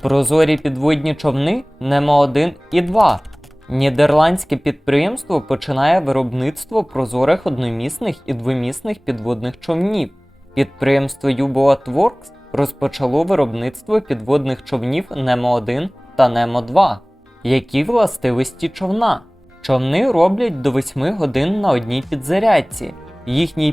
Прозорі підводні човни Немо 1 і 2. Нідерландське підприємство починає виробництво прозорих одномісних і двомісних підводних човнів. Підприємство U-Boat Works розпочало виробництво підводних човнів Немо 1 та Немо 2. Які властивості човна? Човни роблять до 8 годин на одній підзарядці. Їхній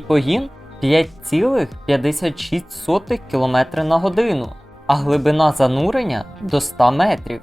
погін 5,56 км на годину, а глибина занурення до 100 метрів.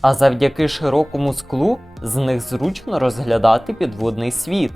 А завдяки широкому склу з них зручно розглядати підводний світ.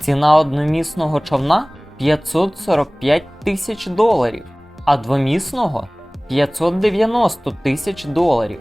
Ціна одномісного човна 545 тисяч доларів, а двомісного 590 тисяч доларів.